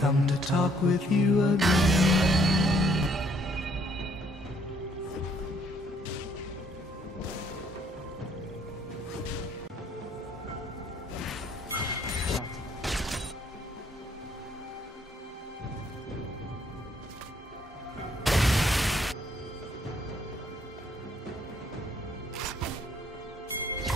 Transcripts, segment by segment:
come to talk with you again.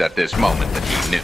At this moment that he knew.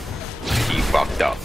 He fucked up.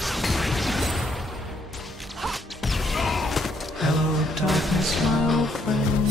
Hello, darkness, my old friend.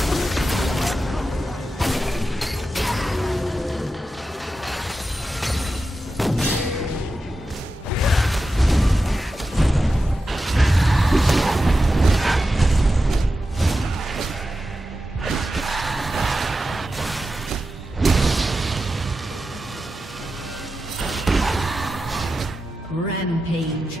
Rampage.